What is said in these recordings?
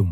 ตุ้ม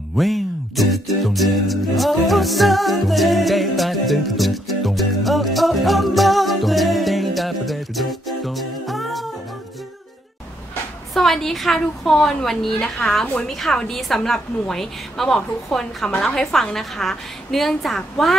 สวัสดีค่ะทุกคนวันนี้นะคะหมวยมีข่าวดีสำหรับหมวยมาบอกทุกคนค่ะมาเล่าให้ฟังนะคะ เนื่องจากว่า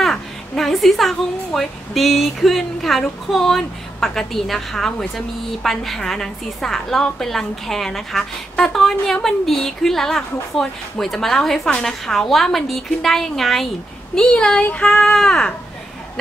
หนังศีรษะของหมวยดีขึ้นค่ะทุกคนปกตินะคะหมวยจะมีปัญหาหนังศีรษะลอกเป็นรังแคนะคะ แต่ตอนนี้มันดีขึ้นแล้วล่ะทุกคนหมวยจะมาเล่าให้ฟังนะคะว่ามันดีขึ้นได้ยังไง นี่เลยค่ะ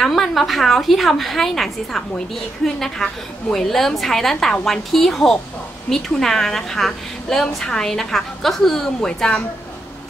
น้ำมันมะพร้าวที่ทำให้หนังศีรษะหมวยดีขึ้นนะคะ หมวยเริ่มใช้ตั้งแต่วันที่ 6 มิถุนายนนะคะ เริ่มใช้นะคะ ก็คือหมวยจะ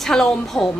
ชโลมผม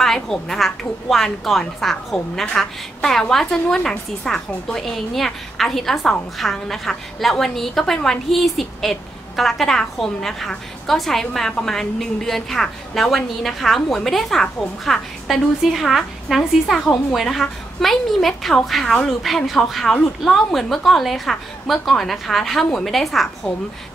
ปลายผมนะคะ ทุกวันก่อนสระผมนะคะ แต่ว่าจะนวดหนังศีรษะของตัวเองเนี่ยอาทิตย์ละ 2 ครั้งนะคะ และวันนี้ก็เป็นวันที่ 11 กรกฎาคมนะคะ ก็ใช้มาประมาณ 1 เดือนค่ะ แล้ววันนี้นะคะ หมวยไม่ได้สระผมค่ะ แต่ดูสิคะหนังศีรษะของหมวยนะคะ ไม่มีเม็ดขาวๆหรือแผ่นขาวๆหลุดลอกเหมือนเมื่อก่อนเลยค่ะ เมื่อก่อนนะคะ ถ้าหมวยไม่ได้สระผม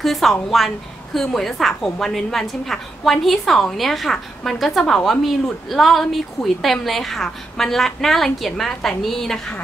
คือ 2 วันคือหมวยจะสระผมวันเว้นวันใช่ไหมคะ วันที่ 2 เนี่ยค่ะ มันก็จะแบบว่ามีหลุดลอกแล้วมีขุยเต็มเลยค่ะ มันน่ารังเกียจมากแต่นี่นะคะ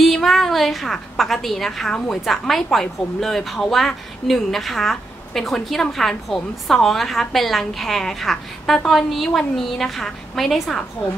ดีมากเลยค่ะ ปกตินะคะ หมวยจะไม่ปล่อยผมเลย เพราะว่า1นนะคะเป็นคนที่ลำคาญผม2นะคะ เป็นรังแคค่ะ แต่ตอนนี้วันนี้นะคะ ไม่ได้สระผม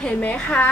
เห็นไหมคะ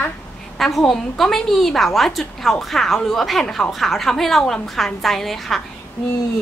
แต่ผมก็ไม่มีแบบว่าจุดขาวๆหรือว่าแผ่นขาวๆทำให้เราลำคาญใจเลยค่ะนี่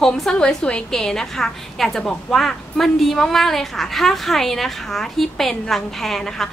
ผมสลวยสวยเก๋นะคะ อยากจะบอกว่ามันดีมากๆเลยค่ะ ถ้าใครนะคะที่เป็นรังแคนะคะ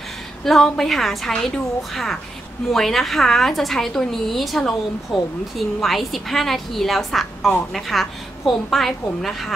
ลองไปหาใช้ดูค่ะ หมวยนะคะจะใช้ตัวนี้ชโลมผมทิ้งไว้ 15 นาทีแล้วสระออกนะคะ ผมปลายผมนะคะ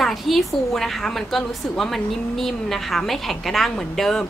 จากที่ฟูนะคะมันก็รู้สึกว่ามันนิ่มๆนะคะ ไม่แข็งกระด้างเหมือนเดิม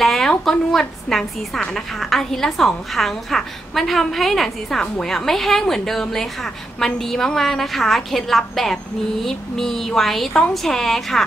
แล้วก็นวดหนังศีรษะนะคะ อาทิตย์ละสองครั้งค่ะ มันทำให้หนังศีรษะหมวยอะไม่แห้งเหมือนเดิมเลยค่ะ มันดีมากๆนะคะ เคล็ดลับแบบนี้มีไว้ต้องแชร์ค่ะ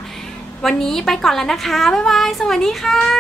วันนี้ไปก่อนแล้วนะคะ บ๊ายบาย สวัสดีค่ะ